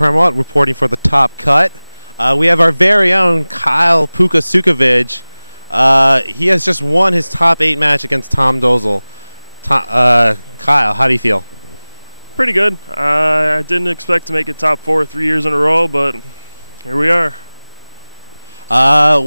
come up reporting from the top cut. Uh, we have our very own Kyle Kuka Sucevich. Uh, he has just won the top in the match with Tom Moser. Uh, Kyle, doing? Pretty good. Uh, I think we're expecting the top four three a row, but yeah. Um,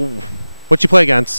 what's your play next?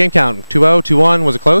Two that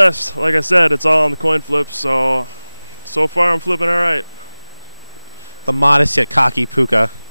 Thank you.